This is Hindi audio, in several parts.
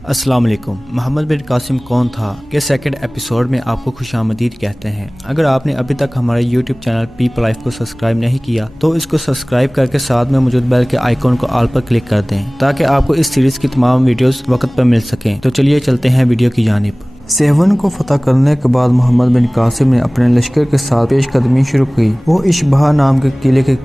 अस्सलाम वालेकुम मोहम्मद बिन कासिम कौन था? के सेकंड एपिसोड में आपको खुश आमदीद कहते हैं। अगर आपने अभी तक हमारे यूट्यूब चैनल पीपल लाइफ को सब्सक्राइब नहीं किया तो इसको सब्सक्राइब करके साथ में मौजूद बेल के आइकॉन को आल पर क्लिक कर दें, ताकि आपको इस सीरीज़ की तमाम वीडियोस वक्त पर मिल सकें। तो चलिए चलते हैं वीडियो की जानब। सेवन को फतह करने के बाद मोहम्मद बिन कासिम ने अपने लश्कर के साथ पेशकदमी शुरू की। वो इशबहा नाम के किले के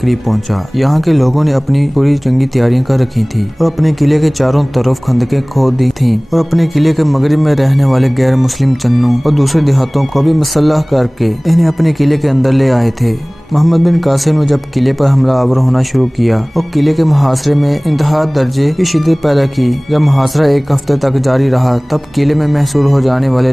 करीब पहुँचा। यहाँ के लोगों ने अपनी पूरी जंगी तैयारियाँ कर रखी थी और अपने किले के चारों तरफ़ खंदकें खोद दी थीं और अपने किले के मगरब में रहने वाले गैर मुस्लिम चन्नों और दूसरे देहातों को भी मसल्ह करके इन्हें अपने किले के अंदर ले आए थे। मोहम्मद बिन कासिम ने जब किले पर हमला आवर होना शुरू किया और किले के मुहासरे में इंतहा दर्जे की शिदत पैदा की, जब मुहासरा एक हफ़्ते तक जारी रहा, तब किले में महसूर हो जाने वाले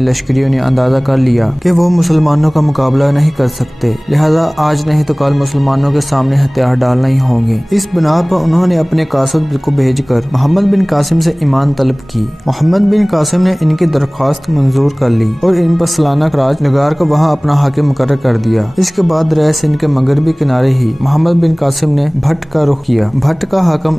लश्करियों ने अंदाज़ा कर लिया कि वो मुसलमानों का मुकाबला नहीं कर सकते। लिहाजा आज नहीं तो कल मुसलमानों के सामने हथियार डालना ही होंगे। इस बिना पर उन्होंने अपने कासद को भेज कर मोहम्मद बिन कासिम से ईमान तलब की। मोहम्मद बिन कासिम ने इनकी दरख्वास्त मंजूर कर ली और इन पर सलाना राज नगार को वहाँ अपना हाकिम मुकर कर दिया। इसके बाद रह सिंह मगरबी किनारे ही मोहम्मद बिन कासिम ने भट्ट का रुख किया। भट्ट का हाकम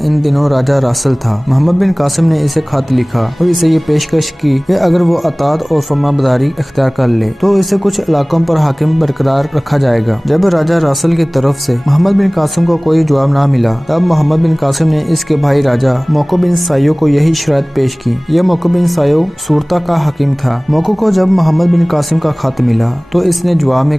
इन दिनों राजा रासल था। मोहम्मद बिन कासिम ने इसे खत लिखा और इसे ये पेशकश की कि अगर वो अतात और फरमाबदारी अख्तियार कर ले तो इसे कुछ इलाकों पर हाकिम बरकरार रखा जाएगा। जब राजा रासल की तरफ़ से मोहम्मद बिन कासिम को कोई जवाब न मिला, तब मोहम्मद बिन कासिम ने इसके भाई राजा मोको बिन सायो को यही शरात पेश की। यह मोको बिन सायो सूरता का हकीम था। मोको को जब मोहम्मद बिन कासिम का खत मिला तो इसने जवाब में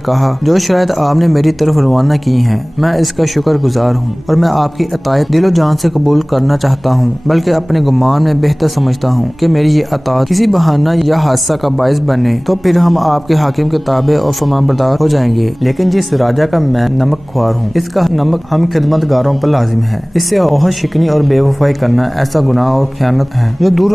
कहा, जो शायद आपने मेरी तरफ़ रवाना की हैं। मैं इसका शुक्र गुजार हूँ और मैं आपकी अतायत दिलो जान से कबूल करना चाहता हूँ, बल्कि अपने गुमान में बेहतर समझता हूँ कि मेरी ये अतात किसी बहाना या हादसा का बायस बने तो फिर हम आपके हाकिम के ताबे और फरमाबरदार हो जाएँगे। लेकिन जिस राजा का मैं नमक खुआर हूँ, इसका नमक हम खिदमत गारों पर लाजिम है। इससे ओहद शिकनी और बेवफाई करना ऐसा गुनाह और ख्यानत है, जो दूर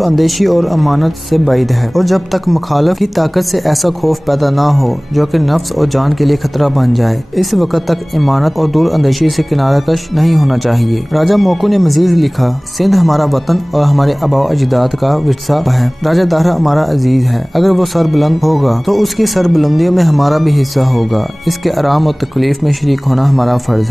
अंदेशी और अमानत से बैद है। और जब तक मुखालफ की ताकत से ऐसा खौफ पैदा ना हो, जो कि नफ्स और जान के लिए खतरा बन जाए, इस वक्त तक इमानत और दूर अंदेशी से किनारा कश नहीं होना चाहिए। राजा मोको ने मजीद लिखा, सिंध हमारा वतन और हमारे अबा अजदाद का विरसा है। राजा दारा हमारा अज़ीज़ है। अगर वो सर बुलंद होगा तो उसकी सर बुलंदियों में हमारा भी हिस्सा होगा। इसके आराम और तकलीफ़ में शरीक होना हमारा फ़र्ज़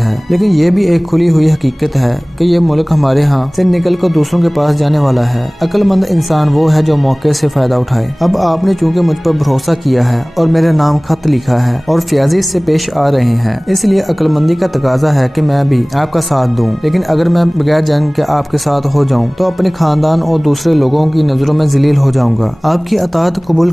है। लेकिन ये भी एक खुली हुई हकीकत है कि ये मुल्क हमारे यहाँ से निकल कर दूसरों के पास जाने वाला है। अक्लमंद इंसान वो है जो मौके से फ़ायदा उठाए। अब आपने चूँकि मुझ पर भरोसा किया है और मेरे नाम खत लिखा है और फ्याजी से पेश आ रहे हैं इसलिए अक्लमंदी का तकाजा है कि मैं भी आपका साथ दूँ। लेकिन अगर मैं बगैर जंग के आपके साथ हो जाऊँ तो अपने खानदान और दूसरे लोगों की नज़रों में जलील हो जाऊँगा। आपकी अतात कबूल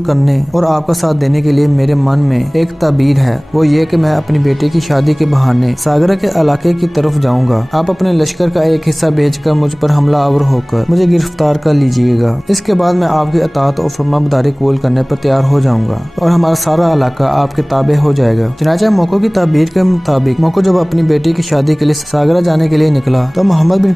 करने और आपका साथ देने के लिए मेरे मन में एक तबीर है। वो ये कि मैं अपनी बेटी की शादी के बहाने सागरा के इलाके की तरफ़ जाऊँगा। आप अपने लश्कर का एक हिस्सा भेजकर मुझ पर हमला आवर होकर मुझे गिरफ़्तार कर लीजिएगा। इसके बाद मैं आपकी अतात और फरमाबदारी कबूल करने पर तैयार हो जाऊँगा और हमारा सारा इलाका आपके ताबे हो जाएगा। चनाचा मौकों की ताबीर के मुताबिक मोको जब अपनी बेटी की शादी के लिए सागरा जाने के लिए निकला तो मोहम्मद बिन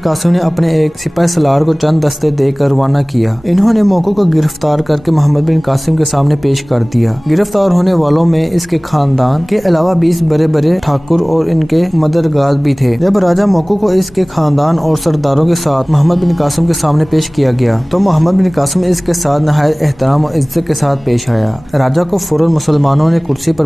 कासिम ने अपने एक सिपाही सलार को चंद दस्ते देकर रवाना किया। इन्होंने मोको को गिरफ़्तार करके मोहम्मद बिन कासिम के सामने पेश कर दिया। गिरफ़्तार होने वालों में इसके खानदान के अलावा बीस बड़े बड़े ठाकुर और इनके मदरगाज भी थे। जब राजा मोको को इसके खानदान और सरदारों के साथ मोहम्मद बिन कासिम के सामने पेश किया गया तो मोहम्मद बिन कासिम इसके साथ नहायत एहतराम और इज़्ज़त के साथ पेश आया। राजा को फ़ौरन मुसलमानों ने कुर्सी पर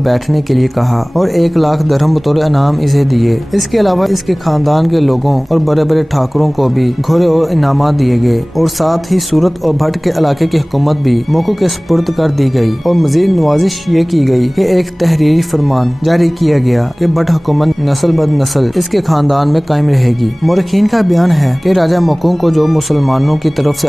बैठने के लिए कहा और एक लाख दरहम बतौर इनाम इसे दिए। इसके अलावा इसके खानदान के लोगों और बड़े बड़े ठाकुरों को भी घोड़े और इनाम दिए गए और साथ ही सूरत और भट्ट के इलाके की हुकूमत भी मोको के स्पुर्द कर दी गई और मजीद नवाजिश ये की गई कि एक तहरीरी फरमान जारी किया गया कि भट्ट हुकूमत नस्ल बद नस्ल इसके खानदान में कायम रहेगी। मोरखीन का बयान है कि राजा मकू को जो मुसलमानों की तरफ़ से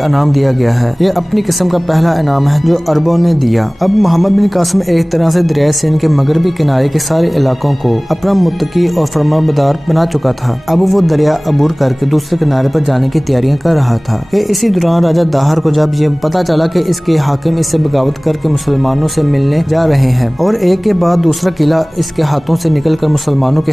इनाम दिया गया है, ये अपनी किस्म का पहला इनाम है जो अरबों ने दिया। अब मोहम्मद बिन कासम एक तरह से दरिया सिंध के मगरबी किनारे के सारे इलाकों को अपना मुतकी और फरमाबदार बना चुका था। अब वो दरिया अबूर करके दूसरे किनारे पर जाने की तैयारियाँ कर रहा था। कि इसी दौरान राजा दाहर को जब ये पता चला कि इसके हाकिम इससे बगावत करके मुसलमानों से मिलने जा रहे हैं और एक के बाद दूसरा किला इसके हाथों से निकलकर मुसलमानों के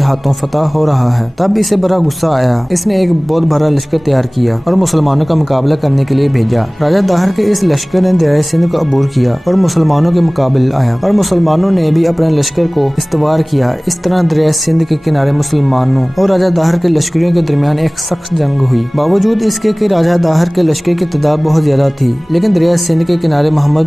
हाथों फतह हो रहा है, तब इसे बड़ा गुस्सा आया। इसने एक बहुत बड़ा लश्कर तैयार किया और मुसलमानों का मुकाबला करने के लिए भेजा। राजा दाहर के इस लश्कर ने दरिया सिंध को अबूर किया और मुसलमानों के मुकाबले आया और मुसलमानों ने भी अपने लश्कर को इस्तवार किया। इस तरह दरिया सिंध के किनारे मुसलमानों और राजा दाहर के लश्करियों के दरमियान एक सख्त जंग हुई। बावजूद इसके कि राजा दाहर के लश्कर की तादाद बहुत ज़्यादा थी, लेकिन दरिया सिंध के किनारे मोहम्मद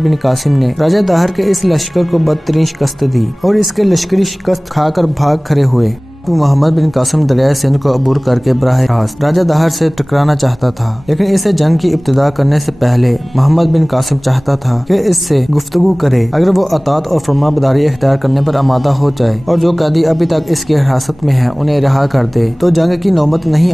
बिन कासिम ने राजा दाहर के इस लश्कर को बदतरीन शिकस्त दी और इसके लश्करी शिकस्त खाकर भाग खड़े हुए। मोहम्मद बिन कासिम दरिया सिंध को अबूर करके बराह रास्त राजा दहर से टकराना चाहता था, लेकिन इसे जंग की इब्तदा करने से पहले मोहम्मद बिन कासिम चाहता था कि इससे गुफ्तगु करे। अगर वो अतात और फरमा बदारी इख्तियार करने पर आमादा हो जाए और जो कैदी अभी तक इसकी हिरासत में है, उन्हें रिहा कर दे तो जंग की नौबत नहीं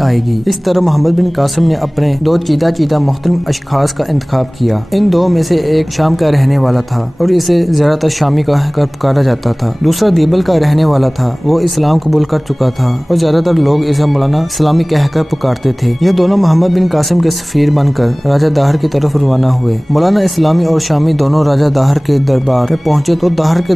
आएगी। इस तरह मोहम्मद बिन कासिम ने अपने दो चीदा चीदा मुख्तलिम अशखास का इंतखब किया। इन दो में से एक शाम का रहने वाला था और इसे ज़्यादातर शामी का पुकारा जाता था। दूसरा दीबल का रहने वाला था, वो इस्लाम कबूल कर चुका था और ज़्यादातर लोग इसे मौलाना इस्लामी कहकर पुकारते थे। ये दोनों मोहम्मद बिन कासिम के सफीर बनकर राजा दाहर की तरफ़ रवाना हुए। मौलाना इस्लामी और शामी दोनों राजा दाहर के दरबार में पहुँचे तो दाहर के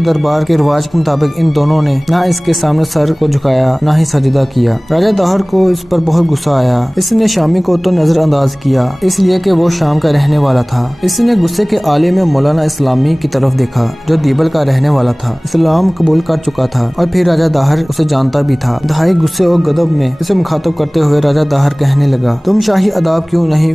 दरबार के रिवाज के मुताबिक इन दोनों ने न इसके सामने सर को झुकाया, न ही सजदा किया। राजा दाहर को इस पर बहुत गुस्सा आया। इसने शामी को तो नजरअंदाज किया, इसलिए कि वो शाम का रहने वाला था। इसने गुस्से के आले में मौलाना इस्लामी की तरफ़ देखा, जो दीबल का रहने वाला था। इस्लाम कबूल कर चुका था और फिर राजा दाहर उसे जानता भी था। दहाई गुस्से और गदब में इसे मुखातब करते हुए राजा दाहर कहने लगा, तुम शाही अदाब क्यों नहीं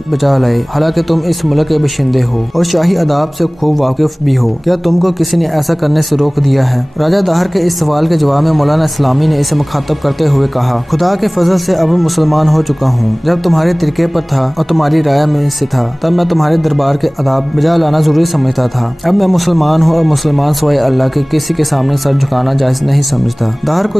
बचा लाए? हालाँकि तुम इस मुल्क के बशिंदे हो और शाही अदाब से खूब वाकिफ भी हो। क्या तुमको किसी ने ऐसा करने से रोक दिया है? राजा दाहर के इस सवाल के जवाब में मौलाना इस्लामी ने इसे मुखातब करते हुए कहा, खुदा के फजल से अब मुसलमान हो चुका हूँ। जब तुम्हारे तिरके पर था और तुम्हारी राय में से था, तब मैं तुम्हारे दरबार के अदाब बजा लाना ज़रूरी समझता था। अब मैं मुसलमान हूँ और मुसलमान सवाए अल्लाह के किसी के सामने सर झुकाना जायज़ नहीं समझता। दाहर को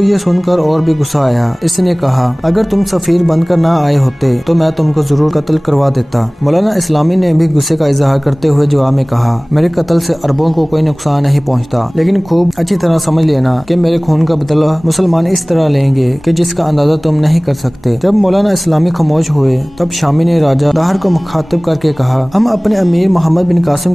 यह सुनकर और भी गुस्सा आया। इसने कहा, अगर तुम सफीर बनकर ना आए होते तो मैं तुमको ज़रूर कत्ल करवा देता। मौलाना इस्लामी ने भी गुस्से का इजहार करते हुए जवाब में कहा, मेरे कत्ल से अरबों को कोई नुकसान नहीं पहुँचता, लेकिन खूब अच्छी तरह समझ लेना कि मेरे खून का बदला मुसलमान इस तरह लेंगे कि जिसका अंदाज़ा तुम नहीं कर सकते। जब मौलाना इस्लामी खामोश हुए, तब शामी ने राजा दाहर को मुखातिब करके कहा, हम अपने अमीर मोहम्मद बिन कासिम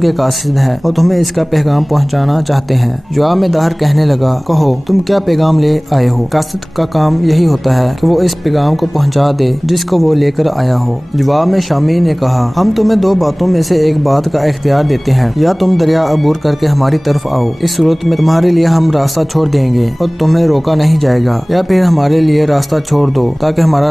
के कासिद हैं और तुम्हें इसका पैगाम पहुंचाना चाहते हैं। जवाब में दाहर कहने लगा, कहो, तुम क्या पैगाम ले आए हो? कासिद का काम यही होता है कि वो इस पैगाम को पहुँचा दे जिसको वो लेकर आया हो। जवाब में शामी ने कहा, हम तुम्हें दो बातों में से एक बात का इख्तियार देते हैं। या तुम दरिया अबूर करके हमारी तरफ़ आओ। इस सूरत में तुम्हारे लिए हम रास्ता छोड़ देंगे और तुम्हें रोका नहीं जाएगा। या फिर हमारे लिए रास्ता छोड़ दो, ताकि हमारा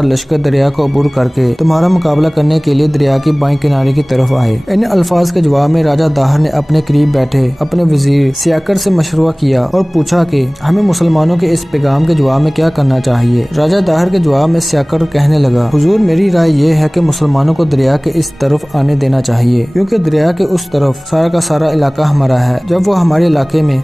लश्कर दरिया को अबूर करके तुम्हारा मुकाबला करने के लिए दरिया की बाई किनारे की तरफ़ आए। इन अल्फाज के जवाब में राजा दाहर ने अपने करीब बैठे, अपने वज़ीर सियाकर से मशरुआ किया और पूछा कि, हमें मुसलमानों के इस पैगाम के जवाब में क्या करना चाहिए? राजा दाहर के जवाब में सियाकर कहने लगा, हुजूर, मेरी राय यह है कि मुसलमानों को दरिया के इस तरफ़ आने देना चाहिए, क्योंकि दरिया के उस तरफ़ सारा का सारा इलाका हमारा है। जब वो हमारे इलाके में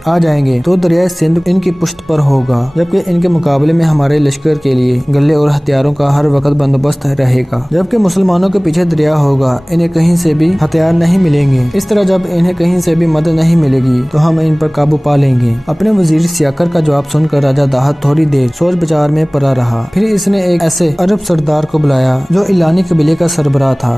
आ जाएँगे तो दरिया सिंध इनकी पुश्त पर होगा, जबकि इनके मुकाबले में हमारे लश्कर के लिए गले और हथियारों का हर वक्त बंदोबस्त रहेगा। जबकि मुसलमानों के पीछे दरिया होगा, इन्हें कहीं से भी हथियार नहीं मिलेंगे। इस तरह जब इन्हें कहीं से भी मदद नहीं मिलेगी तो हम इन पर काबू पा लेंगे। अपने वज़ीर सियाकर का जवाब सुनकर राजा दाहत थोड़ी देर सोच विचार में पड़ा रहा। फिर इसने एक ऐसे अरब सरदार को बुलाया, जो इलानी कबीले का सरबराह था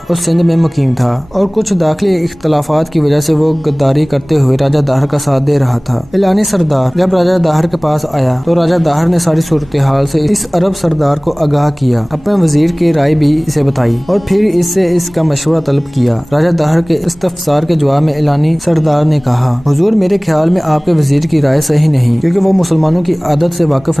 और सिंध में मुकीम था और कुछ दाखिली इख्तलाफात की वजह से वो गद्दारी करते हुए राजा दाहर का साथ दे रहा था। इलानी सरदार जब राजा दाहर के पास आया तो राजा दाहर ने सारी सूरत हाल से इस अरब सरदार को आगाह किया। अपने वज़ीर की राय भी इसे बताई और फिर इससे इसका मशवरा तलब किया। राजा दाहर के इस्तफसार के जवाब में इलानी सरदार ने कहा, हुजूर, मेरे ख्याल में आपके वज़ीर की राय सही नहीं, क्योंकि वो मुसलमानों की आदत से वाकिफ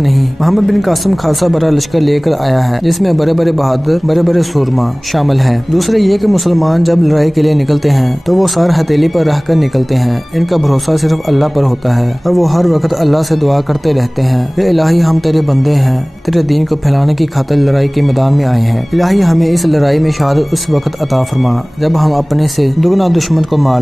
नहीं। मोहम्मद बिन कासिम खासा बड़ा लश्कर लेकर आया है, जिसमें बड़े बड़े बहादुर बड़े बड़े सुरमा शामिल हैं। दूसरे ये कि मुसलमान जब लड़ाई के लिए निकलते हैं तो वो सर हथेली पर रह कर निकलते हैं। इनका भरोसा सिर्फ़ अल्लाह पर होता है, और वो हर वक्त अल्लाह से दुआ करते रहते हैं। इलाही, हम तेरे बंदे हैं, तेरे दीन को फैलाने की खातर लड़ाई के मैदान में आए हैं। इलाही, हमें इस लड़ाई में शहादत उस वक्त अता फरमा, जब हम अपने से दुगना दुश्मन को मार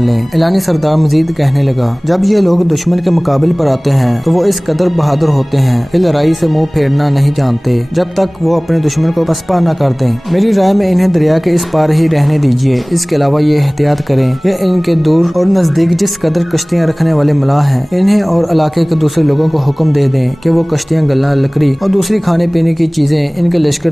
लें। इलानी सरदार मजीद कहने लगा, जब ये लोग दुश्मन के मुकाबले पर आते हैं तो वो इस कदर बहादुर होते हैं। ये लड़ाई से मुँह फेरना नहीं जानते। जब तक वो अपने दुश्मन को पसपा न कर दें, मेरी राय में इन्हें दरिया के इस पार ही रहने दीजिए। इसके अलावा ये एहतियात करें, ये इनके दूर और नज़दीक जिस कदर कश्तियाँ रखने वाले मलाह हैं, इन्हें और इलाके के दूसरे लोगों को हुक्म दे दें कि वो कश्तियाँ गला लकड़ी और दूसरी खाने पीने की चीज़ें इनके लश्कर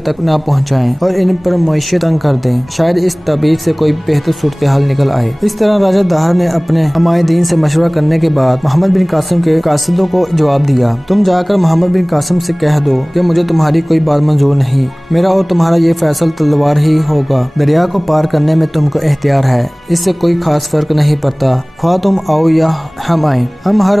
तक न पहुँचाएँ और इन पर मैशियत तंग कर दें। शायद इस तबीर से कोई बेहतर सूरत हाल निकल आए। इस तरह राजा दाहर ने अपने हमायदीन से मशवरा करने के बाद मोहम्मद बिन कासिम के कासिदों को जवाब दिया। तुम जाकर मोहम्मद बिन कासिम से कह दो कि मुझे तुम्हारी कोई बात मंजूर नहीं। मेरा और तुम्हारा ये फैसल तलवार ही होगा। दरिया को पार करने में तुमको एहतियार है। इससे कोई खास फ़र्क नहीं पड़ता। ख्वा तुम आओ या हम आए। हम हर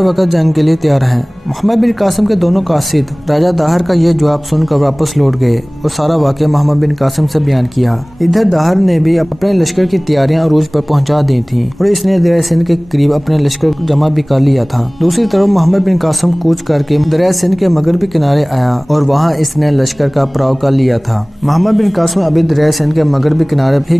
वक्त जंग के लिए तैयार हैं। मोहम्मद बिन कासिम के दोनों कासिद, राजा दाहर का यह जवाब सुनकर वापस लौट गए और सारा वाक्य मोहम्मद बिन कासिम से बयान किया। इधर दाहर ने भी अपने लश्कर की तैयारियाँ अरूज पर पहुँचा दी थी और इसने दरिया सिंध के करीब अपने लश्कर जमा भी कर लिया था। दूसरी तरफ़ मोहम्मद बिन कासिम कूच करके दरिया सिंध के मगरबी किनारे आया और वहाँ इसने लश्कर का पड़ाव कर लिया था। मोहम्मद बिन कासिम अभी दरिया सिंध के मगरबी किनारे भी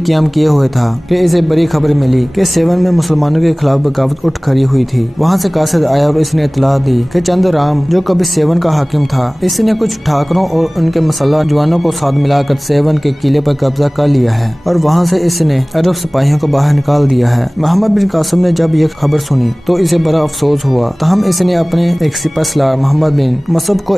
क्याम किए हुए था कि इसे बड़ी खबर मिली कि सेवन में मुसलमानों के खिलाफ बगावत उठ खड़ी हुई थी। वहाँ से कासिद आया और इसने इतला दी कि चंद राम, जो कभी सेवन का हाकिम था, इसने कुछ ठाकरों और उनके मसल्ला जवानों को साथ मिलाकर सेवन के किले पर कब्जा कर लिया है और वहाँ से इसने अरब सिपाहियों को बाहर निकाल दिया है। मोहम्मद बिन कासिम ने जब ये खबर सुनी तो इसे बड़ा अफसोस हुआ। तहम इसने अपने एक सिपा सलार मोहम्मद बिन मसब को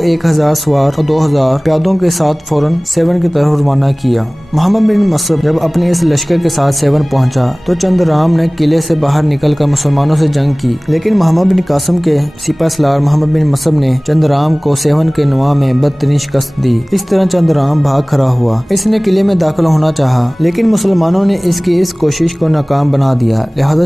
एक हज़ार सवार और दो हज़ार प्यादों के साथ फ़ौरन सेवन की तरफ़ रवाना किया। मोहम्मद बिन मसब जब अपने इस लश्कर के साथ सेवन पहुँचा तो चंद राम ने किले से बाहर निकलकर मुसलमानों से जंग की। लेकिन मोहम्मद बिन कासम के सिपा सलार मोहम्मद बिन मसब ने चंद्राम को सेवन के नुआ में बदतरीन शिकस्त दी। इस तरह चंद्राम भाग खड़ा हुआ। इसने किले में दाखिल होना चाहा, लेकिन मुसलमानों ने इसकी इस कोशिश को नाकाम बना दिया। लिहाजा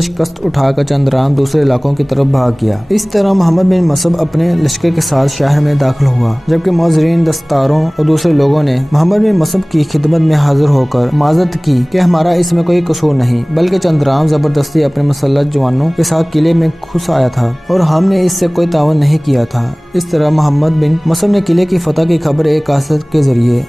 शिकस्त उठाकर चंद्राम दूसरे इलाकों की तरफ़ भाग गया। इस तरह मोहम्मद बिन मसब अपने लश्कर के साथ शहर में दाखिल हुआ। जबकि मोजरीन दस्तारों और दूसरे लोगों ने मोहम्मद बिन मसब की खिदमत में हाजिर होकर माजत की कि हमारा इसमें कोई कसूर नहीं, बल्कि चंद्राम ज़बरदस्ती अपने मुसलत जवानों के साथ किले में खुश आया था और हमने इससे कोई तावन नहीं किया था। इस तरह मोहम्मद बिन मसम ने किले की फतह की खबर एक कासद के ज़रिए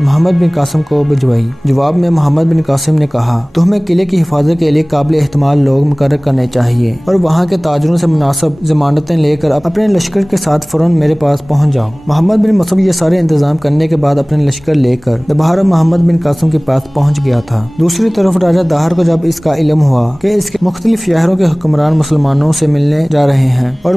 मोहम्मद बिन कासम को भिजवाई। जवाब में मोहम्मद बिन कासिम ने कहा, तुम्हें किले की हिफाजत के लिए काबिल एहतमाल लोग मुकर करने चाहिए और वहाँ के ताजरों से मुनासब जमानतें लेकर अपने लश्कर के साथ फ़ौरन मेरे पास पहुँच जाओ। मोहम्मद बिन मसम ये सारे इंतज़ाम करने के बाद अपने लश्कर लेकर दोबारा मोहम्मद बिन कासिम के पास पहुँच गया था। दूसरी तरफ़ राजा दाहर को जब इसका इलम हुआ कि इसके मुख्तलिफ़ शहरों के हुक्मरान मुसलमानों से मिलने जा रहे हैं और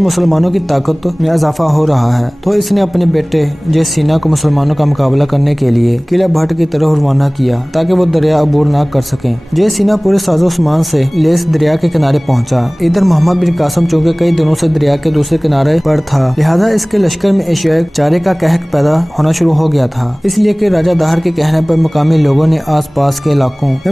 मुसलमानों की ताकत में इजाफा हो रहा है। तो इसने अपने बेटे जय सीना को मुसलमानों का मुकाबला करने के लिए किला भट्ट की तरफ़ रवाना किया, ताकि वो दरिया अबूर न कर सके। जय सीना पूरे साजो सामान से लेस दरिया के किनारे पहुँचा। इधर मोहम्मद बिन कासम चूँकि कई दिनों से दरिया के दूसरे किनारे पर था, लिहाजा इसके लश्कर में एशिया चारे का कहक पैदा होना शुरू हो गया था। इसलिए कि राजा दाहर के कहने पर मुकामी लोगों ने आस पास के इलाकों में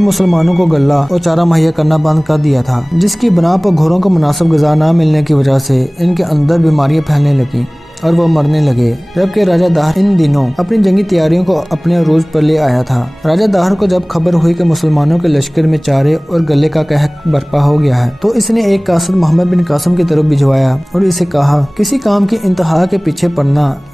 मुसलमानों को गला और चारा मुहैया करना बंद कर दिया था, जिसकी बना पर घोरों को मुनासिब गजा न मिलने की वजह से इनके अंदर बीमारियाँ फैलने लगी। और वो मरने लगे। जबकि राजा दाहर इन दिनों अपनी जंगी तैयारियों को अपने अरूज पर ले आया था। राजा दाहर को जब खबर हुई कि मुसलमानों के लश्कर में चारे और गले का कहक बर्पा हो गया है तो इसने एक कासद मोहम्मद बिन कासम की तरफ़ भिजवाया और इसे कहा, किसी काम की इंतहा के पीछे पड़ना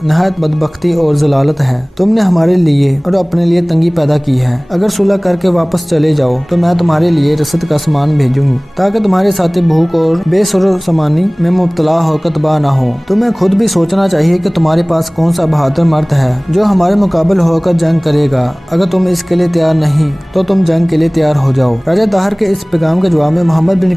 नहायत बदबख्ती और जलालत है। तुमने हमारे लिए और अपने लिए तंगी पैदा की है। अगर सुलह करके वापस चले जाओ तो मैं तुम्हारे लिए रसद का सामान भेजूँगी, ताकि तुम्हारे साथी भूख और बेसुर समानी में मुबतला होकर तबाह न हो। तुम्हें खुद भी सोचना सोचना चाहिए कि तुम्हारे पास कौन सा बहादुर मर्द है, जो हमारे मुकाबल होकर जंग करेगा। अगर तुम इसके लिए तैयार नहीं तो तुम जंग के लिए तैयार हो जाओ। राजा दाहर के इस पैगाम के जवाब में मोहम्मद बिन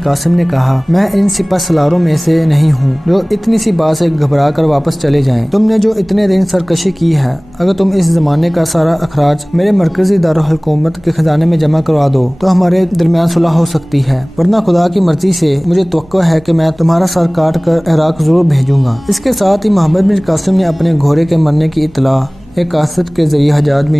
कासिम ने कहा, मैं इन सिपा सलारों में से नहीं हूँ, जो इतनी सी बात से घबरा कर वापस चले जाए। तुमने जो इतने दिन सरकशी की है, अगर तुम इस जमाने का सारा अखराज मेरे मरकजी दारकूमत के खजाने में जमा करवा दो तो हमारे दरमियान सुलह हो सकती है। वरना खुदा की मर्ज़ी से मुझे तो है कि मैं तुम्हारा सर काट कर इराक ज़रूर भेजूँगा। इसके साथ ही मोहम्मद बिन कासिम ने अपने घोड़े के मरने की इतला एक कासद के ज़रिए हजाज में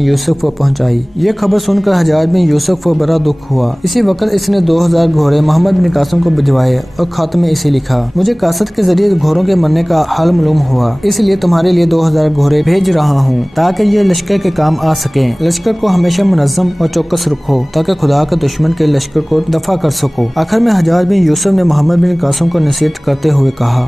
यूसुफ को पहुंचाई। ये खबर सुनकर हजाज में यूसुफ को बड़ा दुख हुआ। इसी वक्त इसने 2000 घोड़े मोहम्मद बिन कासिम को भिजवाए और खत में इसे लिखा। मुझे कासद के ज़रिए घोड़ों के मरने का हाल मालूम हुआ। इसलिए तुम्हारे लिए 2000 घोड़े भेज रहा हूँ, ताकि ये लश्कर के काम आ सके। लश्कर को हमेशा मुनजम और चौकस रखो, ताकि खुदा के दुश्मन के लश्कर को दफ़ा कर सको। आखिर में हजाज बिन यूसुफ ने मोहम्मद बिन कासिम को नसीहत करते हुए कहा,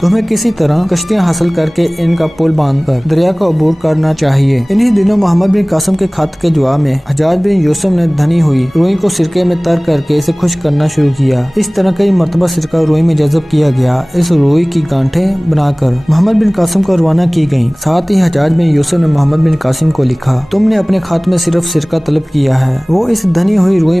तुम्हें किसी तरह कश्तियाँ हासिल करके इनका पुल बाँध कर दरिया को अबूर करना चाहिए। चाहिए। इन्हीं दिनों मोहम्मद बिन कासम के खत के जवाब में हजाज बिन यूसुफ ने धनी हुई, रोई को सिरके में तर करके इसे खुश करना शुरू किया। इस तरह कई मरतबा सिरका रोई में जजब किया गया। इस रोई की गांठे बनाकर मोहम्मद बिन कासिम को रवाना की गई साथ ही हजाज बिन यूसुफ ने मोहम्मद बिन कासिम को लिखा, तुमने अपने खात में सिर्फ़ सिरका तलब किया है। वो इस धनी हुई रोई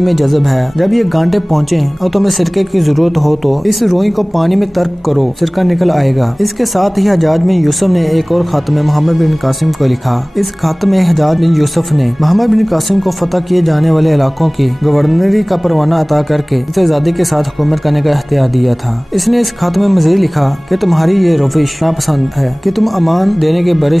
में जजब है। जब ये गांठे पहुँचे और तुम्हें सिरके की ज़रूरत हो तो इस रोई को पानी में तर्क करो। सिरका निकल आएगा। इसके साथ ही हजाज बिन यूसुफ ने एक और खात में मोहम्मद बिन कासिम को लिखा इस खत में हजाज बिन यूसुफ ने मोहम्मद बिन कासिम को फतह किए जाने वाले इलाकों की गवर्नरी का परवाना अता करके इसे आज़ादी के साथ हुकूमत करने का अख्तियार दिया था। इसने इस खत में मजीद लिखा की, तुम्हारी ये रविश नापसंद है की तुम अमान देने के बड़े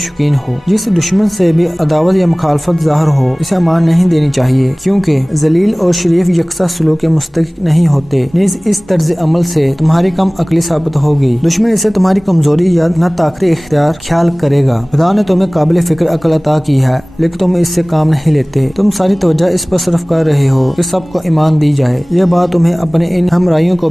शौकीन हो। जिस दुश्मन से भी अदावत या मुखालफत ज़ाहिर हो, इसे अमान नहीं देनी चाहिए, क्योंकि जलील और शरीफ यकसा सलूक के मुस्तक नहीं होते। नीज इस तर्ज अमल से तुम्हारी कम अकली साबित होगी। दुश्मन इसे तुम्हारी कमज़ोरी या न ताकरी इख्तियार ख्याल करेगा। खुदा ने तुम्हें काबिल फ़िक्र अकल अता की है, लेकिन तुम इससे काम नहीं लेते। तुम सारी तवज्जो इस पर सिर्फ़ कर रहे हो कि सबको ईमान दी जाए। यह बात तुम्हें अपने इन हमराइयों को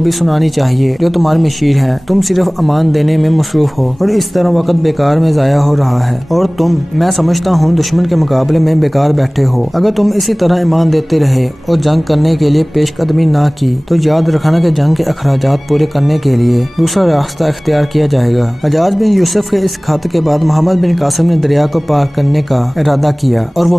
भी सुनानी चाहिए, जो तुम्हारे मशीर है। तुम सिर्फ़ अमान देने में मसरूफ हो, और इस तरह वक्त बेकार में जाया हो रहा है। और तुम, मैं समझता हूँ, दुश्मन के मुकाबले में बेकार बैठे हो। अगर तुम इसी तरह ईमान देते रहे और जंग करने के लिए पेशकदमी ना की तो याद रखना कि जंग के अखराज पूरे करने के लिए दूसरा रास्ता अख्तियार किया जाएगा। अजाज बिन यूसुफ के इस खत के बाद मोहम्मद बिन कासिम ने दरिया को पार करने का इरादा किया और वो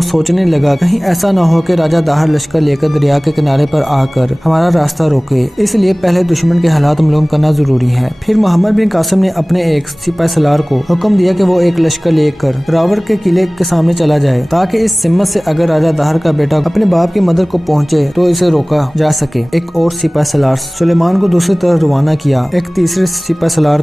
सोचने लगा, कहीं ऐसा न हो कि राजा दाहर लश्कर लेकर दरिया के किनारे पर आकर हमारा रास्ता रोके। इसलिए पहले दुश्मन के हालात मालूम करना ज़रूरी है। फिर मोहम्मद बिन कासिम ने अपने एक सिपाही सलार को हुक्म दिया कि वो एक लश्कर लेकर रावर के किले के सामने चला जाए, ताकि इस सिमत से अगर राजा दाहर का बेटा अपने बाप की मदद को पहुँचे तो इसे रोका जा सके। एक और सिपाही सलार सुलेमान को दूसरी तरफ़ रवाना किया। एक तीसरे सिपाही सलार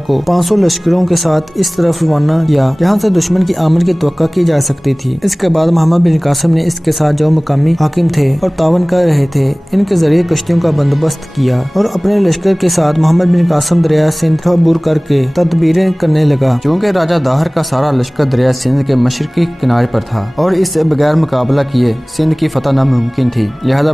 को 500 लश्करों के साथ इस तरफ़ रवाना किया, जहाँ से दुश्मन की आमद की तो की जा सकती थी। इसके बाद मोहम्मद बिन कासिम ने इसके साथ जो मुकामी हाकिम थे और तावन कर रहे थे, इनके ज़रिए कश्तियों का बंदोबस्त किया और अपने लश्कर के साथ मोहम्मद बिन कासिम दरिया सिंध अबूर करके तदबीरें करने लगा। क्योंकि राजा दाहर का सारा लश्कर दरिया सिंध के मशरकी किनारे पर था और इससे बगैर मुकाबला किए सिंध की फतह नामुमकिन थी, लिहाजा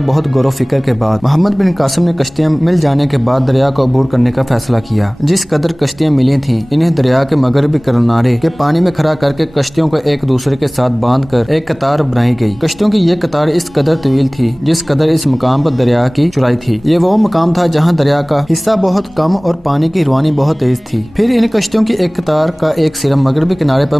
बहुत गौर फ़िक्र के बाद मोहम्मद बिन कासिम ने कश्तियाँ मिल जाने के बाद दरिया को अबूर करने का फैसला किया। जिस कदर कश्तियाँ मिली थी, इन्हें दरिया के मगरबी किनारे के पानी में खड़ा करके कश्तियों को एक दूसरे के साथ बाँध कर एक कतार बनाई गई। कश्तियों की ये कतार इस कदर तवील थी, जिस कदर इस मुकाम पर दरिया की चुराई थी। ये वो मुकाम था जहाँ दरिया का हिस्सा बहुत कम और पानी की रवानी बहुत तेज थी। फिर इन कश्तियों की एक कतार का एक सिरा मगरबी किनारे पर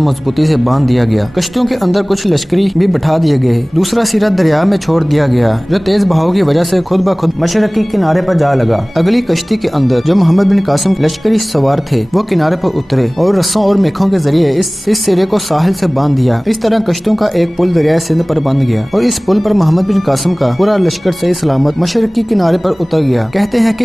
मजबूती से बाँध दिया गया। कश्तियों के अंदर कुछ लश्करी भी बैठा दिए गए। दूसरा सिरा दरिया में छोड़ दिया गया, जो तेज बहाव की वजह से खुद ब खुद मशरकी किनारे पर जा लगा। अगली कश्ती के अंदर जो मोहम्मद बिन कासिम लश्करी सवार थे, वो किनारे पर उतरे और रस्सों और मेखों के ज़रिए इस इस सिरे को साहिल से बाँध दिया इस तरह कश्तों का एक पुल दरिया सिंध पर बंद गया और इस पुल पर मोहम्मद बिन कासम का पूरा लश्कर सही सलामत मशरकी किनारे पर उतर गया। कहते हैं कि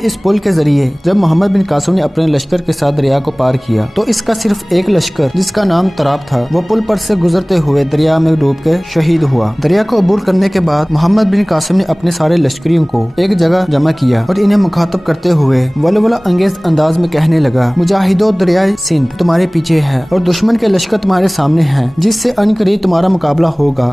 इस पुल के ज़रिए जब मोहम्मद बिन कासम ने अपने लश्कर के साथ दरिया को पार किया तो इसका सिर्फ़ एक लश्कर, जिसका नाम तराब था, वो पुल पर से गुजरते हुए दरिया में डूब के शहीद हुआ। दरिया को अबूर करने के बाद मोहम्मद बिन कासिम ने अपने सारे लश्करियों को एक जगह जमा किया और इन्हें मुखातब करते हुए वलवला अंगेज अंदाज में कहने लगा, मुजाहिदो दरिया सिंध तुम्हारे पीछे है और दुश्मन के लश्कर तुम्हारे सामने है, जिससे अनकरीब तुम्हारा मुकाबला होगा।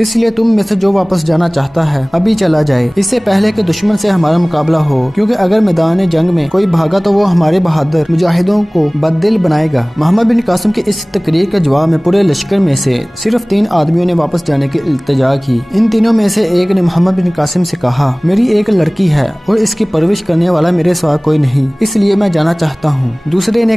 इसलिए तुम में से जो वापस जाना चाहता है, अभी चला जाए। इससे पहले कि दुश्मन से हमारा मुकाबला हो, क्योंकि अगर मैदान जंग में कोई भागा तो वो हमारे बहादुर मुजाहिदों को बददिल बनाएगा। मोहम्मद बिन कासिम की इस तकरीर के जवाब में पूरे लश्कर में से सिर्फ़ तीन आदमियों ने वापस जाने की इल्तजा की। इन तीनों में से एक ने मोहम्मद बिन कासिम से कहा, मेरी एक लड़की है और इसकी परवरिश करने वाला मेरे सिवा कोई नहीं, इसलिए मैं जाना चाहता हूँ। दूसरे ने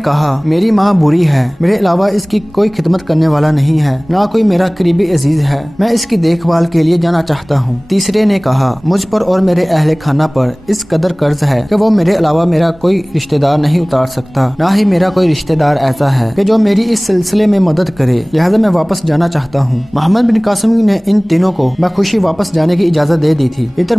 कहा, मेरी माँ बुरी है, मेरे अलावा इसकी कोई खिदमत करने वाला नहीं है, ना कोई मेरा करीबी अज़ीज़ है। मैं इसकी देखभाल के लिए जाना चाहता हूँ। तीसरे ने कहा, मुझ पर और मेरे अहले खाना पर इस कदर कर्ज है कि वो मेरे अलावा मेरा कोई रिश्तेदार नहीं उतार सकता। ना ही मेरा कोई रिश्तेदार ऐसा है कि जो मेरी इस सिलसिले में मदद करे। लिहाजा मैं वापस जाना चाहता हूँ। मोहम्मद बिन कासिम ने इन तीनों को बखुशी वापस जाने की इजाज़त दे दी थी। इधर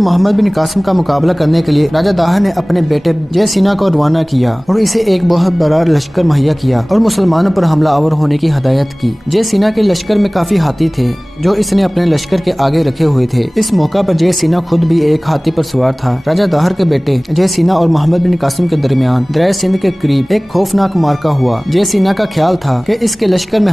मोहम्मद बिन कासिम का मुकाबला करने के लिए राजा दाहर ने अपने बेटे जय सीना को रवाना किया और इसे एक बहुत बड़ा लश्कर मुहैया किया और मुसलमानों पर हमला आवर होने की हदायत की। जय सिन्हा के लश्कर में काफ़ी हाथी थे, जो इसने अपने लश्कर के आगे रखे हुए थे। इस मौका पर जय सीना खुद भी एक हाथी पर सवार था। राजा दाहर के बेटे जय सीना और मोहम्मद बिन कासिम के दरमियान दरिया सिंध के करीब एक खौफनाक मार्का हुआ। जय सीना का ख्याल था कि इसके लश्कर में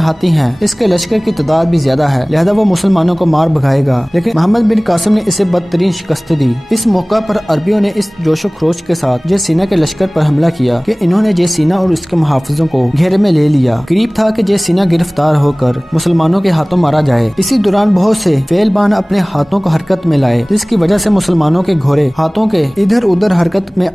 हाथी हैं। इसके लश्कर की तादाद भी ज़्यादा है, लिहाजा वो मुसलमानों को मार भगाएगा। लेकिन मोहम्मद बिन कासिम ने इसे बदतरीन शिकस्त दी। इस मौका पर अरबियों ने इस जोशो खरोच के साथ जय सीना के लश्कर पर हमला किया कि इन्होंने जय सीना और उसके मुहाफिजों को घेरे में ले लिया। करीब था कि जय सीना गिरफ़्तार होकर मुसलमानों के हाथों मारा जाए। इसी दौरान बहुत से फेलबान अपने हाथों को हरकत में लाए, जिसकी वजह से मुसलमानों के घोड़े हाथों के इधर उधर हरकत में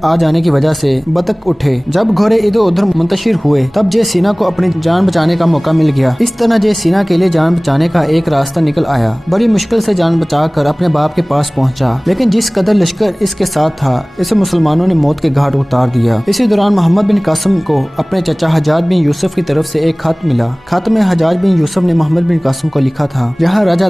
आ जाने की वजह से बतक उठे। जब घोड़े इधर उधर मुंतशिर हुए, तब जय सीना को अपनी जान बचाने का मौका मिल गया। इस तरह जय सीना के लिए जान बचाने का एक रास्ता निकल आया। बड़ी मुश्किल से जान बचा कर अपने बाप के पास पहुँचा। लेकिन जिस कदर लश्कर इसके साथ था, इसे मुसलमानों ने मौत के घाट उतार दिया। इसी दौरान मोहम्मद बिन कासिम को अपने चचा हजाज बिन यूसुफ की तरफ़ से एक खत मिला। खत में हजाज बिन यूसुफ ने मोहम्मद बिन कासिम को लिखा था, जहाँ राजा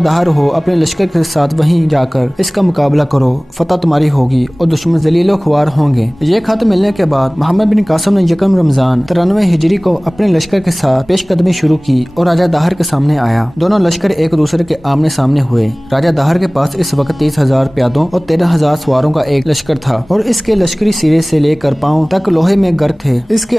दाहर हो, अपने लश्कर के साथ वहीं जाकर इसका मुकाबला करो, फतह तुम्हारी होगी और दुश्मन जलीलो खुआर होंगे। ये खत मिलने के बाद मोहम्मद बिन कासम ने यकम रमज़ान तिरानवे हिजरी को अपने लश्कर के साथ पेशकदमी शुरू की और राजा दाहर के सामने आया। दोनों लश्कर एक दूसरे के आमने सामने हुए। राजा दाहर के पास इस वक्त तीस हज़ार प्यादों और तेरह हज़ार सवारों का एक लश्कर था और इसके लश्करी सिरे से लेकर पाँव तक लोहे में गर्क थे। इसके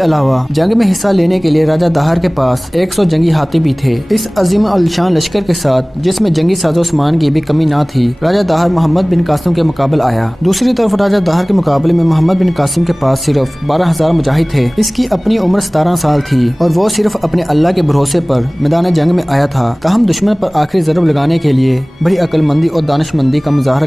अलावा जंग में हिस्सा लेने के लिए राजा दाहर के पास एक सौ जंगी हाथी भी थे। इस अजीम अलशान लश्कर के साथ, जिसमें जंगी साजो सामान की भी कमी ना थी, राजा दाहर मोहम्मद बिन कासिम के मुकाबले आया। दूसरी तरफ़, राजा दाहर के मुकाबले में मोहम्मद बिन कासिम के पास सिर्फ़ बारह हज़ार मुजाहिद थे। इसकी अपनी उम्र सतारह साल थी, और वो सिर्फ़ अपने अल्लाह के भरोसे पर मैदान जंग में आया था। तहम दुश्मन पर आखिरी जरब लगाने के लिए बड़ी अकलमंदी और दानशमंदी का मुजाहरा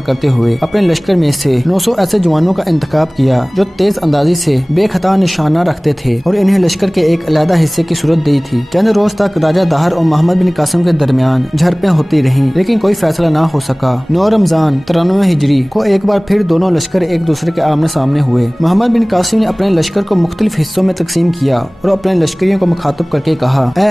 करते हुए अपने लश्कर में से 900 ऐसे जवानों का इंतखाब किया, जो तेज अंदाजी से बेखता निशाना रखते थे, और इन्हें लश्कर के एक अलहदा हिस्से की सूरत दी थी। चंद रोज तक राजा दाहर और मोहम्मद बिन कासिम के दरमियान झड़पें होती रहीं, लेकिन कोई फैसला न हो सका। नौ रमज़ान, तिरानवे हिजरी, को एक बार फिर दोनों लश्कर एक दूसरे के आमने सामने हुए। मोहम्मद बिन कासिम ने अपने लश्कर को मुख्तलिफ़ हिस्सों में तकसीम किया और अपने लश्करियों को मुखातब करके कहा ए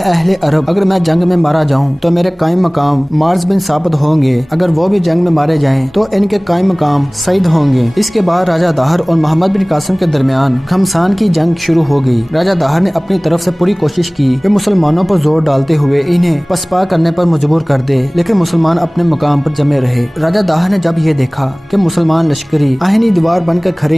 अहले अरब, अगर मैं जंग में मारा जाऊँ तो मेरे कायम मकाम मार्ज बिन साबित होंगे। अगर वो भी जंग में मारे जाए तो इनके कायम मकाम सईद होंगे। इसके बाद राजा दाहर और मोहम्मद बिन कासिम के दरमियान घमसान की जंग शुरू हो गई। राजा दाहर ने अपनी तरफ़ से पूरी कोशिश की कि मुसलमानों पर ज़ोर डालते हुए इन्हें पसपा करने पर मजबूर कर दे, लेकिन मुसलमान अपने मुकाम पर जमे रहे। राजा दाहर ने जब ये देखा कि मुसलमान लश्करी आहनी दीवार बनकर खड़े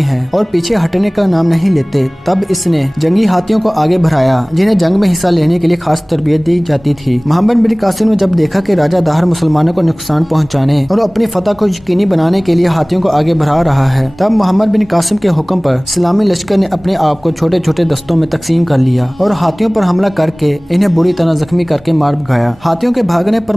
हैं और पीछे हटने का नाम नहीं लेते, तब इसने जंगी हाथियों को आगे बढ़ाया, जिन्हें जंग में हिस्सा लेने के लिए खास तरबियत दी जाती थी। मोहम्मद बिन कासिम ने जब देखा कि राजा दाहर मुसलमानों को नुकसान पहुँचाने और अपनी फतह को यकीनी बनाने के लिए हाथियों को आगे बढ़ा रहा है, तब मोहम्मद बिन कासिम के हुक्म पर इस्लामी लश्कर ने अपने आप को छोटे छोटे दस्तों में तकसीम कर लिया और हाथियों पर हमला करके इन्हें बुरी तरह जख्मी करके मार गया। हाथियों के भागने पर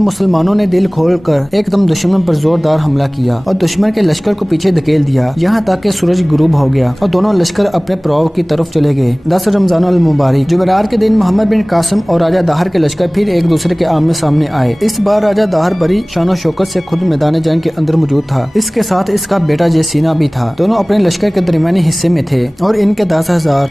मुसलमानों ने दिल खोल कर एकदम दुश्मन पर जोरदार हमला किया और दुश्मन के लश्कर को पीछे धकेल दिया। यहाँ तक कि सूरज गुरूब हो गया और दोनों लश्कर अपने प्रभाव की तरफ़ चले गए। दस रमज़ान मुबारक जुमेरात के दिन मोहम्मद बिन कासिम और राजा दाहर के लश्कर फिर एक दूसरे के आमने सामने आए। इस बार राजा दाहर बड़ी शानो शौकत से खुद मैदान जंग के अंदर मौजूद था। इसके साथ इसका बेटा जयसीना भी था। दोनों अपने लश्कर के दरमियानी हिस्से में थे और इनके दस हज़ार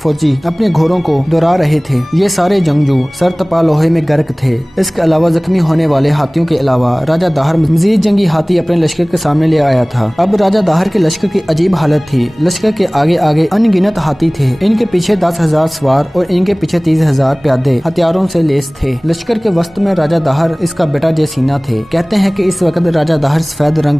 फौजी अपने घोड़ों को दोहरा रहे थे। ये सारे जंगजू सर तपा लोहे में गर्क थे। इसके अलावा जख्मी होने वाले हाथियों के अलावा राजा दाहर मजीद जंगी हाथी अपने लश्कर के सामने ले आया था। अब राजा दाहर के लश्कर की अजीब हालत थी। लश्कर के आगे आगे अनगिनत हाथी थे। इनके पीछे दस हज़ार सवार और इनके पीछे तीस हज़ार प्यादे हथियारों से लेस थे। लश्कर के वस्त में राजा दाहर इसका बेटा जयसीना थे। कहते हैं कि इस वक्त राजा दाहर सफ़ेद रंग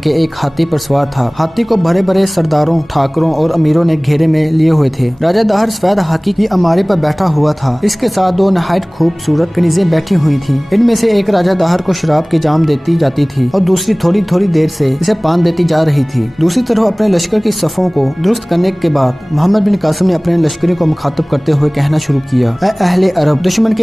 के एक हाथी पर सवार था। हाथी को बड़े बड़े सरदारों, ठाकरों और अमीरों ने घेरे में लिए हुए थे। राजा दाहर सफ़ेद हाथी की अमारे पर बैठा हुआ था। इसके साथ दो नहायत खूबसूरत कनीजें बैठी हुई थी। इनमें से एक राजा दाहर को शराब की जाम देती जाती थी और दूसरी थोड़ी थोड़ी देर से इसे पान देती जा रही थी। दूसरी तरफ़ अपने लश्कर की सफों को दुरुस्त करने के बाद मोहम्मद बिन कासिम ने अपने लश्करी को मुखातब करते हुए कहना शुरू किया अहले अरब, दुश्मन के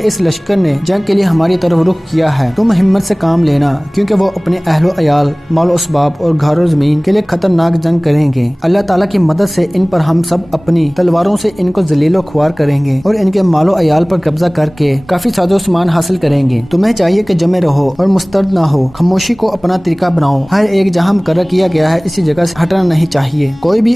इस लश्कर ने जंग के लिए हमारी तरफ़ रुख किया है। तुम हिम्मत से काम लेना, क्योंकि वो अपने अहलो अयाल, मालो असबाब और घर ज़मीन के लिए खतरनाक जंग करेंगे। अल्लाह ताला की मदद से इन पर हम सब अपनी तलवारों से इनको जलीलो खुआर करेंगे और इनके मालो अयाल पर कब्जा करके काफ़ी साजो सामान हासिल करेंगे। तुम्हें चाहिए कि जमे रहो और मुस्तरद ना हो। खामोशी को अपना तरीका बनाओ। हर एक जहाँ मुकर किया गया है, इसी जगह से हटना नहीं चाहिए। कोई भी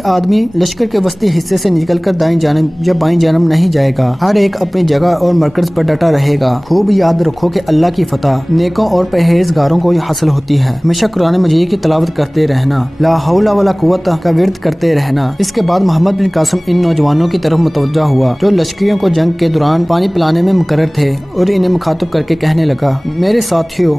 आदमी लश्कर के वस्ती हिस्से से निकलकर दाएँ जानब या बाएँ जानब नहीं जाएगा। हर एक अपनी जगह और मरकज पर डटा रहेगा। खूब याद रखो कि अल्लाह की फतह, नेकों और परहेजगारों को हासिल होती है। हमेशा कुरान मजीद की तलावत करते रहना, ला हौला वाला कुत का विरद करते रहना। इसके बाद मोहम्मद बिन कासिम इन नौजवानों की तरफ़ मुतवजा हुआ, जो लश्करियों को जंग के दौरान पानी पिलाने में मुकर थे और इन्हें मुखातब करके कहने लगा मेरे साथियों,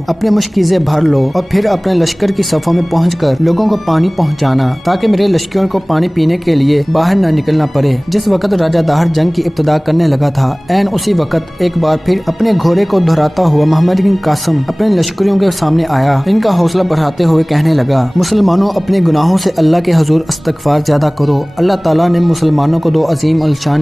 अपने मुश्किजे भर लो और फिर अपने लश्कर की सफों में पहुँच कर लोगों को पानी पहुँचाना, ताकि मेरे लश्करियों को पानी पीने के लिए बाहर न निकलना पड़े। जिस वक्त राजा दाहर जंग की इब्तदा करने लगा था एन उसी वक्त एक बार फिर अपने घोड़े को दोहराता हुआ मोहम्मद बिन कासिम अपने लश्करियों के सामने आया। इनका हौसला बढ़ाते हुए कहने लगा, मुसलमानों, अपने गुनाहों से अल्लाह के हजूर इस्तगफार ज़्यादा करो। अल्लाह ताला ने मुसलमानों को दो अजीम अलशान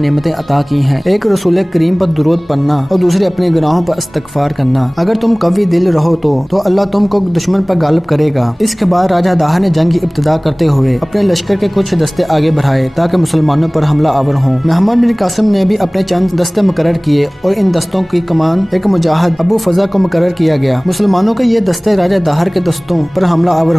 नेमतें अता की हैं। एक रसूल करीम पर दुरूद पढ़ना और दूसरे अपने गुनाहों पर इस्तगफार करना। अगर तुम कवि दिल रहो तो। तो अल्लाह तुमको दुश्मन पर गालब करेगा। इसके बाद राजा दाह ने जंग की इब्तदा करते हुए अपने लश्कर के कुछ दस्ते आगे बढ़ाए, ताकि मुसलमानों पर हमला आवर हो। मोहम्मद बिन कासिम ने भी अपने चंद दस्ते मुकर किए और इन दस्तों की कमान, एक मुजाहिद अबू फजा को मुकर किया गया। मुसलमानों के ये दस्ते राजा दाहर के दस्तों पर हमला आवर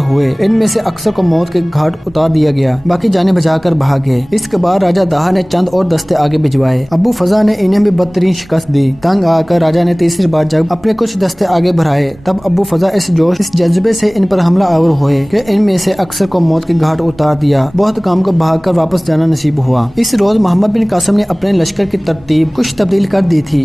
हुए। इनमें से अक्सर को मौत के घाट उतार दिया गया। बाकी जाने बचाकर भाग। गए इसके बाद राजा दाहर ने चंद और दस्ते आगे भिजवाए। अबू फजा ने इन्हें भी बदतरीन शिकस्त दी। तंग आकर राजा ने तीसरी बार जब अपने कुछ दस्ते आगे बढ़ाए। तब अबू फजा इस जोश, इस जज्बे से इन पर हमला आवर हुए कि इनमें से अक्सर को मौत के घाट उतार दिया। बहुत काम को भाग कर वापस जाना नसीब हुआ। इस रोज मोहम्मद बिन कासम ने अपने लश्कर की तरतीब कुछ तब्दील कर दी थी,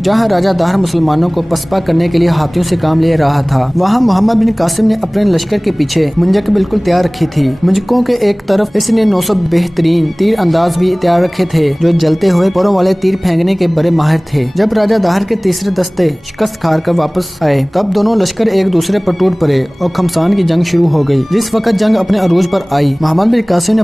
जहाँ राजा दाहर मुसलमानों को पसपा करने के लिए हाथियों से काम ले रहा था। वहाँ मोहम्मद बिन कासिम ने अपने लश्कर के पीछे मुंजक बिल्कुल तैयार रखी थी। मुंजकों के एक तरफ़ इसने 900 बेहतरीन तीर अंदाज भी तैयार रखे थे, जो जलते हुए परों वाले तीर फेंकने के बड़े माहिर थे। जब राजा दाहर के तीसरे दस्ते शिकस्त खार कर वापस आए तब दोनों लश्कर एक दूसरे पर टूट पड़े और खमसान की जंग शुरू हो गई। जिस वक्त जंग अपने अरूज पर आई मोहम्मद बिन कासिम ने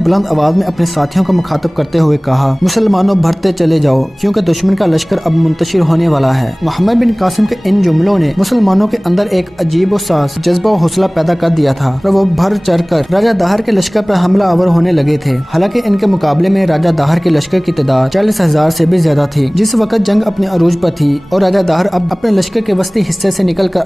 बुलंद आवाज़ में अपने साथियों को मुखातब करते हुए कहा, मुसलमानों भरते चले जाओ, क्योंकि दुश्मन का लश्कर अब मुंतशिर होने वाला है। मोहम्मद बिन कासिम के इन जुमलों ने मुसलमानों के अंदर एक अजीब सास, जज्बा हौसला पैदा कर दिया था और वो भर चढ़ कर राजा दाहर के लश्कर पर हमला आवर होने लगे थे। हालाँकि इनके मुकाबले में राजा दाहर के लश्कर की तादाद चालीस हज़ार से भी ज़्यादा थी। जिस वक्त जंग अपने अरूज पर थी और राजा दाहर अब अपने लश्कर के वस्ती हिस्से से निकल कर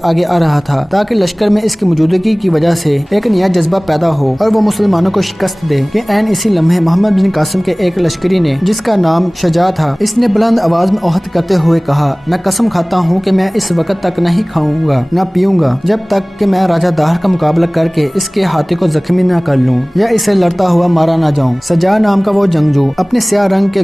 आगे आ रहा था, ताकि लश्कर में इसकी मौजूदगी की वजह से एक नया जज्बा पैदा हो और वो मुसलमानों को शिकस्त दे कि एन इसी लम्हे मोहम्मद बिन कासिम के एक लश्करी ने, जिसका नाम शजा था, इसने बुलंद आवाज़ में ओहद करते हुए कहा, मैं कसम खाता हूँ की मैं इस वक्त तक नहीं खाऊँगा, न पीऊँगा, जब तक की मैं राजा दाहर का मुकाबला करके इसके हाथी को जख्मी न कर लूँ, या इसे लड़ता हुआ मारा ना जाऊँ। सजा नाम का वो जंगजू अपने स्या रंग के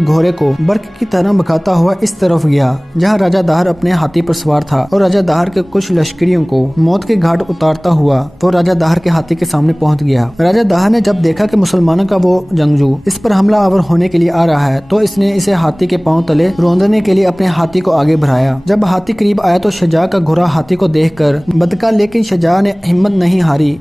घोड़े को बर्क की तरह बखाता हुआ इस तरफ़ गया, जहाँ राजा दाहर अपने हाथी पर सवार था और राजा दाहर के कुछ लश्करियों को मौत के घाट उतारता हुआ वो राजा दाहर के हाथी के सामने पहुँच गया। राजा दाहर ने जब देखा कि मुसलमानों का वो जंगजू इस पर हमला आवर होने के लिए आ रहा है तो इसने इसे हाथी के पाँव तले रोंदने के लिए अपने हाथी को आगे बढ़ाया। जब हाथी करीब आया तो शजा का घोड़ा हाथी को देखकर बदका, लेकिन शजा ने हिम्मत नहीं हारी।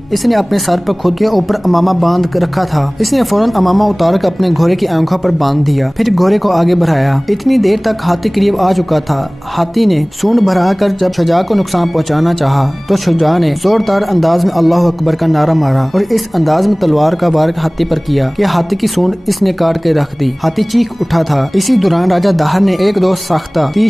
इसने अपने सर पर खुद के ऊपर अमामा बाँध कर रखा था। इसने फ़ौरन अमामा उतार कर अपने घोड़े की आँखों पर बाँध दिया, फिर घोड़े को आगे बढ़ाया। इतनी देर तक हाथी करीब आ चुका था। हाथी ने सूंड भरा कर जब शजा को नुकसान पहुंचाना चाहा तो शुजा ने जोरदार अंदाज में अल्लाह अकबर का नारा मारा और इस अंदाज में तलवार का वार हाथी पर किया कि हाथी की सूंड इसने काट के रख दी। हाथी चीख उठा था। इसी दौरान राजा दाहर ने एक दो साख्ता तीर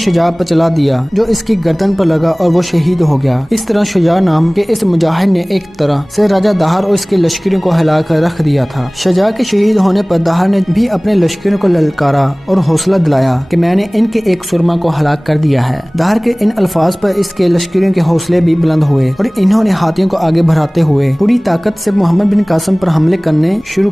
शुजा पर चला दिया, जो इसकी गर्दन पर लगा और वो शहीद हो गया। इस तरह शुजा नाम के इस मुजाहिद ने एक तरह से राजा दाहर और इसके लश्करियों को हिलाकर रख दिया था। शजा के शहीद होने पर दाहर ने भी अपने लश्करियों को ललकारा और हौसला दिलाया कि मैंने इनके एक सुरमा को हलाक कर दिया है। दाहर के इन अल्फाज पर इसके लश्करियों के हौसले भी बुलंद हुए और इन्होंने हाथियों को आगे बढ़ाते हुए पूरी ताकत से मोहम्मद बिन कासम पर हमले करने शुरू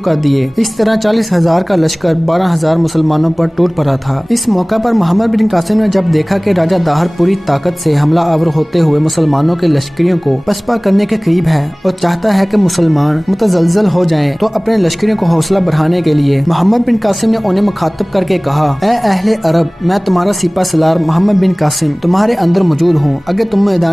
कर दिए। इस तरह चालीस हज़ार का लश्कर बारह हज़ार मुसलमानों पर टूट पड़ा था। इस मौका पर मोहम्मद बिन कासिम ने जब देखा कि राजा दाहर पूरी ताकत से हमला आवर होते हुए मुसलमानों के लश्करियों को पसपा करने के करीब है और चाहता है कि मुसलमान मुतजलजल हो जाएँ तो अपने लश्करियों को हौसला बढ़ाने के लिए मोहम्मद बिन कासिम ने उन्हें मुखातब करके कहा अहले अरब, मैं तुम्हारा सिपा सलार मोहम्मद बिन कासिम, तुम्हारे अंदर मौजूद हूँ। अगर तुम मैदान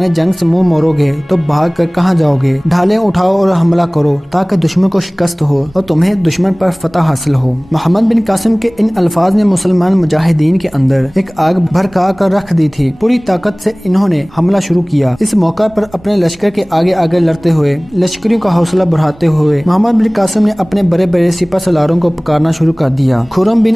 जंग से मुँह मोड़ोगे तो भाग कर कहाँ जाओगे? ढाले उठाओ और हमला करो, ताकि दुश्मन को शिकस्त हो और तुम्हें दुश्मन पर फतह हासिल हो। मोहम्मद बिन कासिम के इन अल्फाज ने मुसलमान मुजाहिदीन के अंदर एक आग भड़का कर रख दी थी। पूरी ताकत से इन्होंने हमला शुरू किया। इस मौका पर अपने लश्कर के आगे आगे लड़ते हुए, लश्करियों का हौसला बढ़ाते हुए, मोहम्मद बिन कासिम ने अपने बड़े बड़े सिपा सलारों को पुकारना शुरू कर दिया। खुरम बिन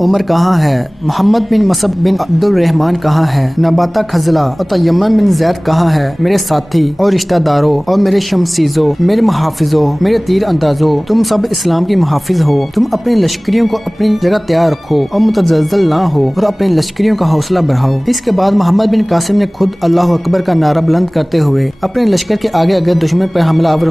उमर कहाँ है? मोहम्मद बिन मसब बिन अब्दुल रहमान कहाँ है? नबाता खजला और तयमन बिन जैद कहाँ है? मेरे साथी और रिश्तेदारों और मेरे शमसीजो, मेरे मुहाफिजो, मेरे तीर अंदाजों तुम सब इस्लाम की मुहाफिज हो। तुम अपने लश्करियों को अपनी जगह तैयार रखो और मुतजल ना हो और अपने लश्करियों का हौसला बढ़ाओ। इसके बाद मोहम्मद बिन कासिम ने खुद अल्लाह अकबर का नारा बुलंद करते हुए अपने लश्कर के आगे आगे दुश्मन पर हमलावर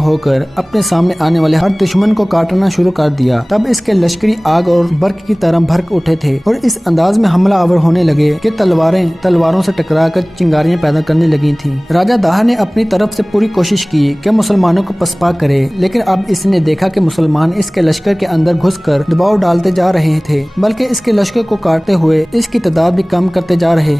होकर अपने सामने आने वाले हर दुश्मन को काटना शुरू कर दिया, तब इसके लश्करी आग और बर्क की तरह भरक उठे थे और इस अंदाज में हमला आवर होने लगे कि तलवारें तलवारों से टकरा कर चिंगारियाँ पैदा करने लगी थीं। राजा दाहर ने अपनी तरफ़ से पूरी कोशिश की कि मुसलमानों को पसपा करे, लेकिन अब इसने देखा कि मुसलमान इसके लश्कर के अंदर घुसकर दबाव डालते जा रहे थे, बल्कि इसके लश्कर को काटते हुए इसकी तादाद भी कम करते जा रहे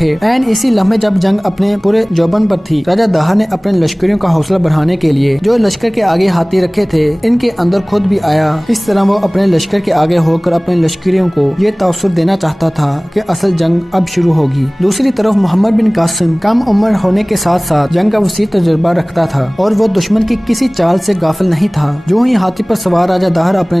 थे। एन इसी लम्हे जब जंग अपने पूरे जोबन पर थी, राजा दाहर ने अपने लश्करियों का हौसला बढ़ाने के लिए जो लश्कर के आगे हाथी रखे थे, इनके अंदर खुद भी आया। इस तरह वो अपने लश्कर के आगे होकर अपने लश्करियों को ये तासुर देना चाहता था कि असल जंग अब शुरू होगी। दूसरी तरफ़ मोहम्मद बिन कासिम कम उम्र होने के साथ साथ जंग का वसी तजुर्बा रखता था और वो दुश्मन की किसी चाल से गाफिल नहीं था। जो ही हाथी पर सवार राजा दाहर अपने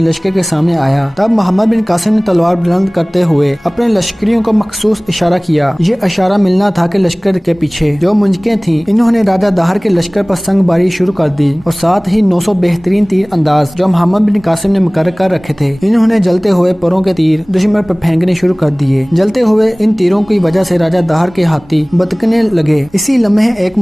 लश्कर के सामने आया, तब मोहम्मद बिन कासिम ने तलवार बुलंद करते हुए अपने लश्करियों को मखसूस इशारा किया। ये इशारा मिलना था कि लश्कर के पीछे जो मुंजके थी, इन्होंने राजा दाहर के लश्कर पर संगबारी शुरू कर दी और साथ ही 900 बेहतरीन तीर अंदाज जो मोहम्मद बिन कासिम ने मुकर कर रखे थे, इन्होंने जलते हुए परों के तीर दुश्मन पर फेंकने शुरू कर दिए। जलते हुए इन तीरों की वजह से राजा दाहर के हाथी बतकने लगे। इसी लम्हे एक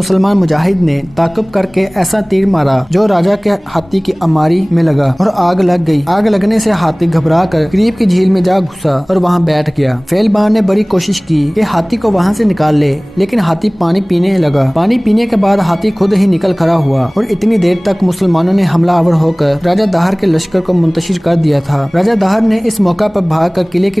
मुसलमान मुजाहिद ने ताकब करके ऐसा तीर मारा, जो राजा के हाथी की अमारी में लगा और आग लग गई। आग लगने से हाथी घबरा कर करीब की झील में जा घुसा और वहाँ बैठ गया। फेलबान ने बड़ी कोशिश की कि हाथी को वहाँ से निकाल ले, लेकिन हाथी पानी पीने लगा। पानी पीने के बाद हाथी खुद ही निकल खड़ा हुआ और इतनी देर तक मुसलमानों ने हमलावर होकर राजा दाहर के लश्कर को मुंतशिर कर दिया था। राजा दाहर ने इस मौका पर भाग कर किले की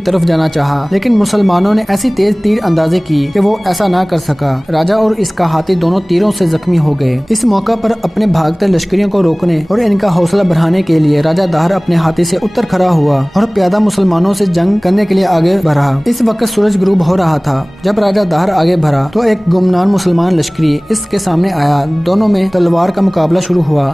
तरफ़ जाना चाहा, लेकिन मुसलमानों ने ऐसी तेज तीर अंदाजे की कि वो ऐसा ना कर सका। राजा और इसका हाथी दोनों तीरों से जख्मी हो गए। इस मौका पर अपने भागते लश्करियों को रोकने और इनका हौसला बढ़ाने के लिए राजा दाहर अपने हाथी से उत्तर खड़ा हुआ और प्यादा मुसलमानों से जंग करने के लिए आगे बढ़ा। इस वक्त सूरज ग्रूब हो रहा था। जब राजा दाहर आगे बढ़ा तो एक गुमनान मुसलमान लश्करी इसके सामने आया। दोनों में तलवार का मुकाबला शुरू हुआ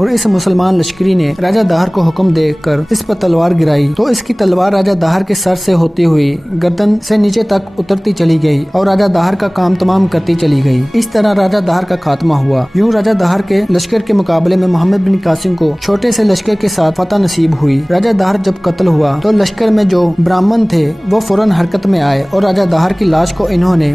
और इस मुसलमान लश्करी ने राजा दाहर को हुक्म देकर इस पर तलवार गिराई। तो इसकी तलवार राजा दाहर के सर से होती हुई गर्दन से नीचे तक उतरती चली गई और राजा दाहर का काम तमाम करती चली गई। इस तरह राजा दाहर का खात्मा हुआ। यूँ राजा दहार के लश्कर के मुकाबले में मोहम्मद बिन कासिम को छोटे से लश्कर के साथ फतह नसीब हुई। राजा दहार जब कत्ल हुआ तो लश्कर में जो ब्राह्मण थे, वो फ़ौरन हरकत में आए और राजा दहार की लाश को इन्होंने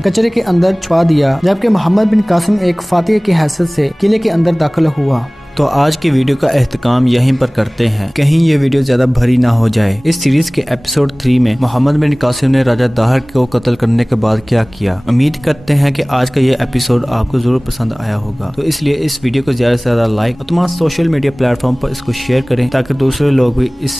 कचरे के अंदर छुपा दिया, जबकि मोहम्मद बिन कासिम एक फातिह की हैसियत से किले के अंदर दाखिल हुआ। तो आज की वीडियो का अहतकाम यहीं पर करते हैं। कहीं ये वीडियो ज़्यादा भरी ना हो जाए। इस सीरीज़ के एपिसोड थ्री में मोहम्मद बिन कासिम ने राजा दाहर को कत्ल करने के बाद क्या किया? उम्मीद करते हैं कि आज का ये एपिसोड आपको ज़रूर पसंद आया होगा। तो इसलिए इस वीडियो को ज़्यादा से ज़्यादा लाइक और तमाम सोशल मीडिया प्लेटफॉर्म पर इसको शेयर करें ताकि दूसरे लोग भी इस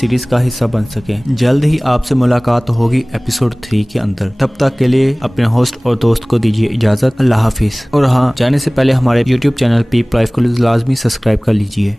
सीरीज़ का हिस्सा बन सके। जल्द ही आपसे मुलाकात होगी एपिसोड थ्री के अंदर। तब तक के लिए अपने होस्ट और दोस्त को दीजिए इजाज़त। अल्लाह हाफिज। और हाँ जाने से पहले हमारे यूट्यूब चैनल पी लाइफ को लाजमी सब्सक्राइब कर लीजिए।